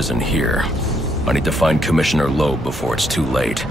prison here. I need to find Commissioner Loeb before it's too late.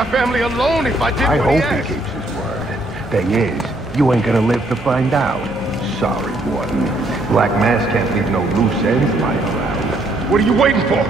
My family alone if I did I what he hope he keeps his word. Thing is, you ain't gonna live to find out. Sorry, one. Black Mask can't leave no loose ends lying around. What are you waiting for?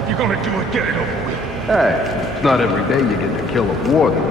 If you're gonna do it, get it over with. Hey, it's not every day you get to kill a warden.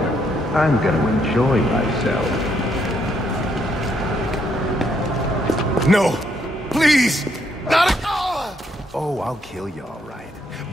I'm gonna enjoy myself. No! Please! Not a... Oh, I'll kill you all right.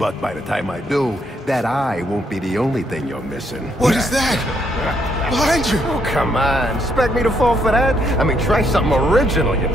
But by the time I do, that eye won't be the only thing you're missing. What is that? Behind you! Oh, come on. Expect me to fall for that? I mean, try something original. You...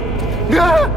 Ah!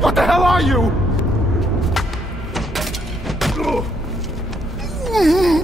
What the hell are you?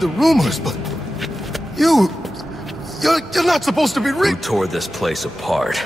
the rumors, but you... You're, you're not supposed to be re- Who tore this place apart?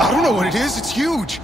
I don't know what it is. It's huge.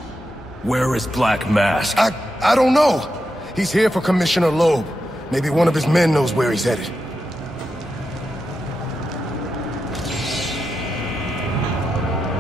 Where is Black Mask? I... I don't know. He's here for Commissioner Loeb. Maybe one of his men knows where he's headed.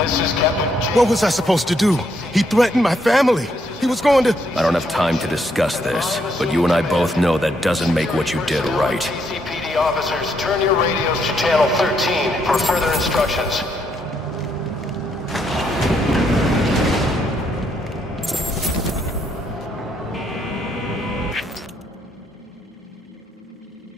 This is Captain J. What was I supposed to do? He threatened my family. He was going to... I don't have time to discuss this, but you and I both know that doesn't make what you did right. GCPD officers, turn your radios to channel 13 for further instructions.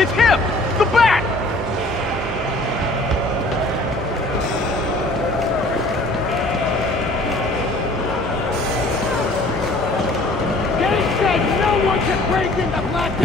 It's him! The bat!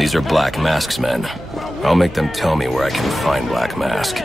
These are Black Mask's men. I'll make them tell me where I can find Black Mask.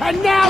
And now,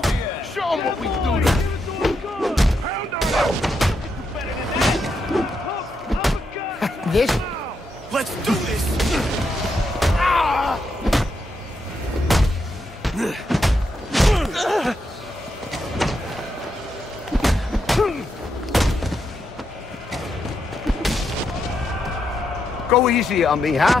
easy on me, huh?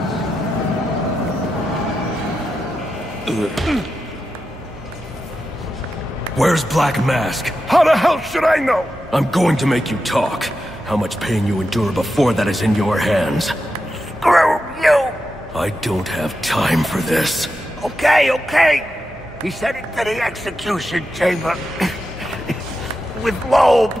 Where's Black Mask? How the hell should I know? I'm going to make you talk. How much pain you endure before that is in your hands. Screw you! I don't have time for this. Okay, okay. He's heading to the execution chamber. With Loeb.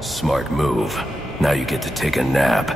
Smart move. Now you get to take a nap.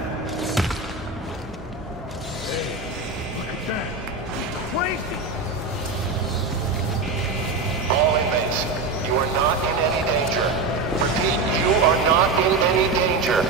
All inmates, you are not in any danger. Repeat, you are not in any danger.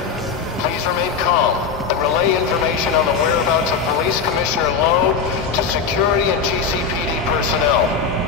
Please remain calm and relay information on the whereabouts of Police Commissioner Loeb to security and GCPD personnel.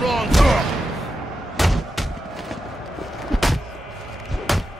Wrong girl! Uh.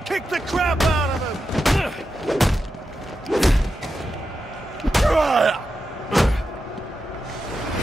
Kick the crap out of him!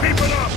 Keep it up!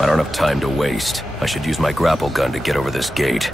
I don't have time to waste. I should use my grapple gun to get over this gate.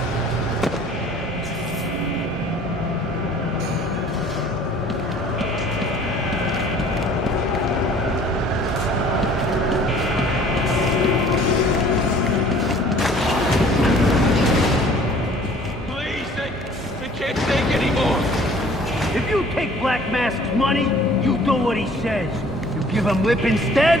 You lip instead,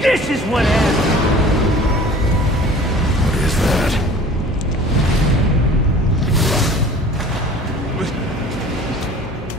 this is what happens. What is that?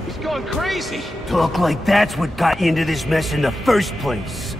He's going crazy. Talk like that's what got you into this mess in the first place.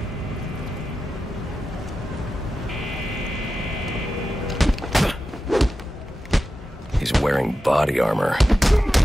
He's wearing body armor.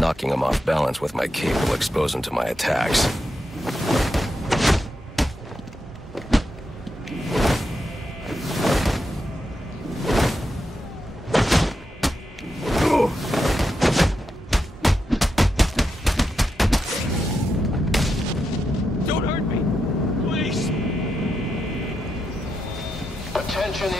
Knocking him off balance with my cape will expose him to my attacks.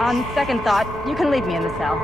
On second thought, you can leave me in the cell.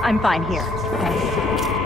I'm fine here. Thanks.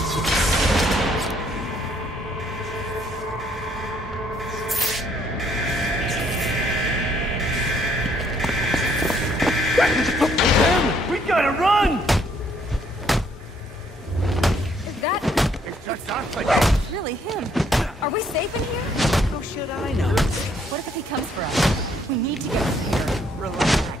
Need to get prepared. Relax.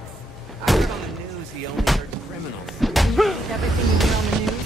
I heard on the news he only hurts criminals. Everything you hear on the news?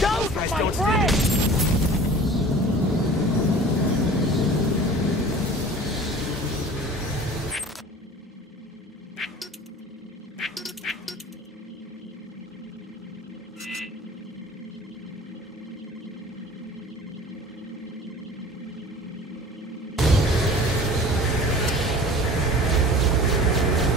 Those guys don't stand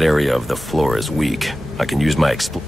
That area of the floor is weak. I can use my expl-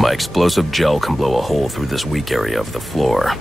My explosive gel can blow a hole through this weak area of the floor.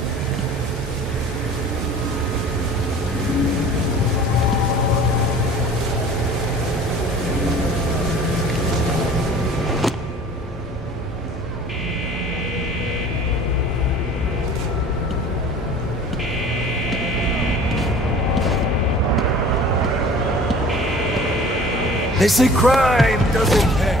They say crime doesn't pay.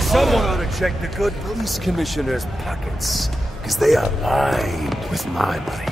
Someone ought to check the good police commissioner's pockets, because they are lined with my money.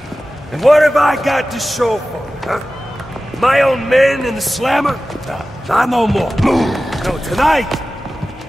And what have I got to show for it, huh? My own men in the slammer? No, not no more. Move! No, tonight,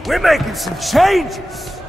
we're making some changes.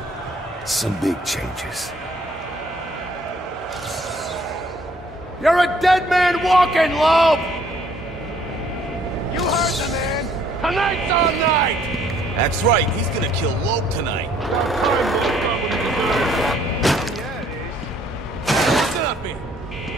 Some big changes. You're a dead man walking, Loeb! Tonight's our night! That's right, he's gonna kill Loeb tonight. Listen up here.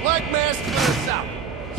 Black Mask clear us out.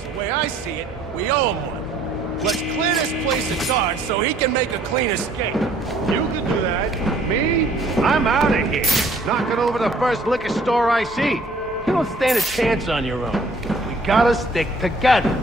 The way I see it, we owe him one. Let's clear this place of guards so he can make a clean escape. You can do that. Me? I'm out of here. Knocking over the first liquor store I see. You don't stand a chance on your own. We gotta stick together.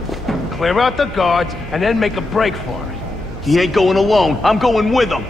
Clear out the guards, and then make a break for it. He ain't going alone. I'm going with him.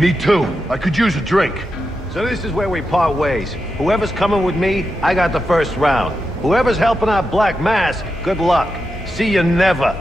Me too. I could use a drink. So this is where we part ways. Whoever's coming with me, I got the first round. Whoever's helping out Black Mask, good luck. See you never.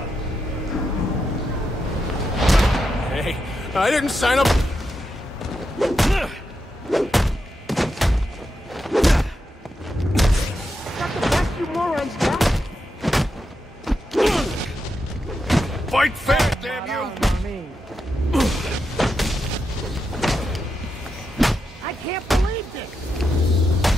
Hey, I didn't sign up.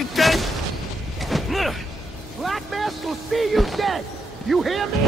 You dead? Black Mask will see you dead! You hear me?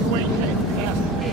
You ain't getting past me.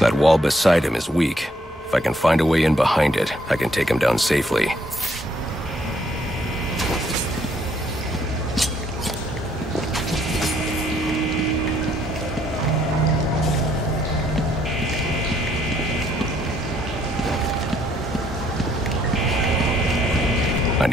That wall beside him is weak. If I can find a way in behind it, I can take him down safely.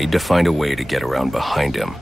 Need to find a way to get around behind him.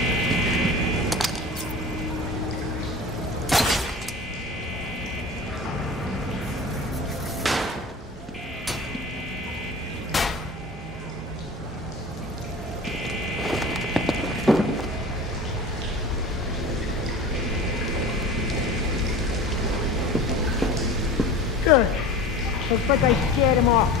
Looks like I scared him off.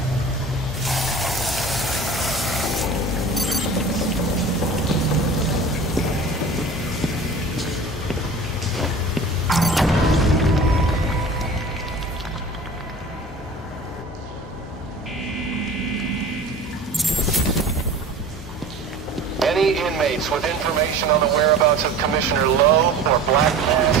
Inmates with information on the whereabouts of Commissioner Loeb or Black Mask,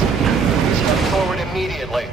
step forward immediately.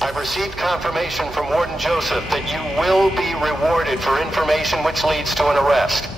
I've received confirmation from Warden Joseph that you will be rewarded for information which leads to an arrest.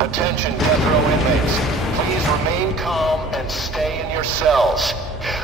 Attention, death row inmates. Please remain calm and stay in your cells.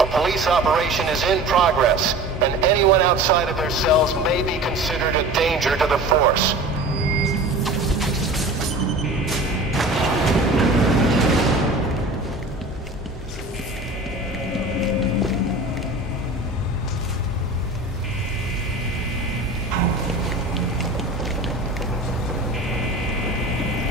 A police operation is in progress, and anyone outside of their cells may be considered a danger to the force.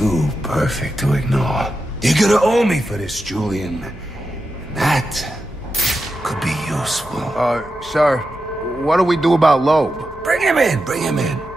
Too perfect to ignore. You're gonna owe me for this, Gillian. And that could be useful. Uh, sir, what do we do about Loeb? Bring him in, bring him in.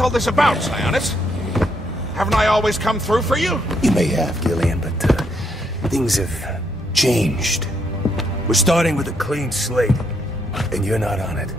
What's all this about, Sionis? Haven't I always come through for you? You may have, Gillian, but uh, things have changed. We're starting with a clean slate, and you're not on it.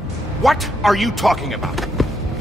What are you talking about?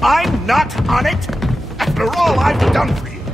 I'm not on it? After all I've done for you. You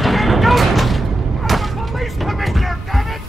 can't do it! I'm a police commissioner, damn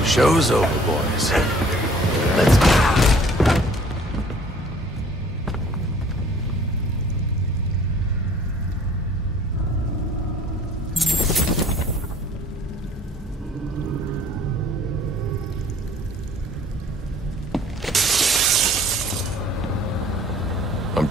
it! Show's over, boys. Let's go.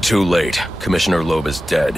Too late. Commissioner Loeb is dead.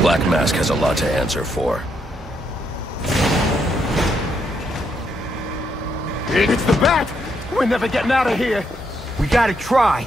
Black Mask has a lot to answer for. It's the bat! We're never getting out of here! We gotta try.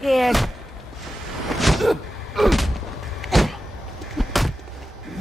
And...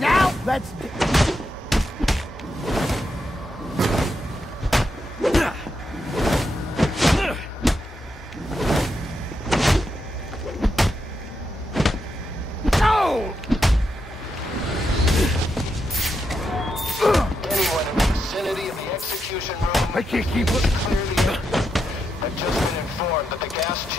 Now, let's...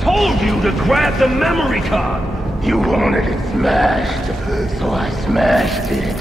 told you to grab the memory card! You wanted it smashed, so I smashed it.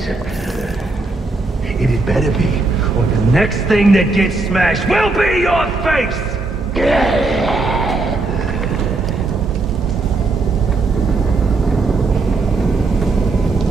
It had better be. Or the next thing that gets smashed will be your face!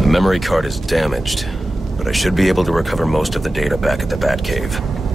The memory card is damaged, but I should be able to recover most of the data back at the Batcave.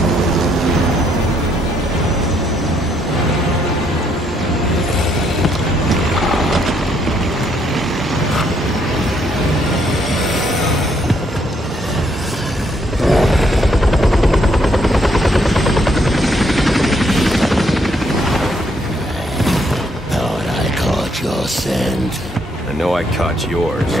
Yours.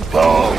From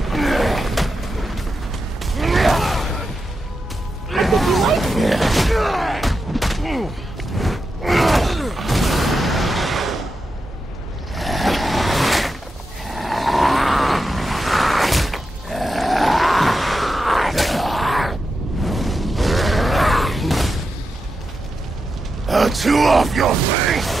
your bones. I'll chew off your face!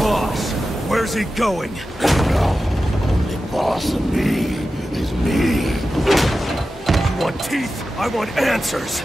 Boss, where's he going? No. Only boss of me is me. You want teeth? I want answers.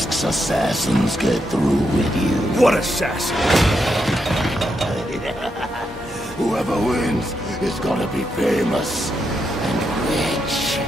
Mask's assassins get through with you. What assassin? Whoever wins is gonna be famous and rich.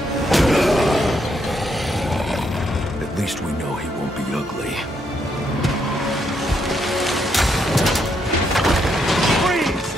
At least we know he won't be ugly. Freeze!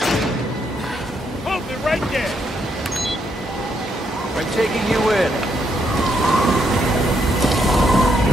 Hold it right there! I'm taking you in.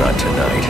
Not tonight.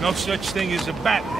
No such thing as a Batman?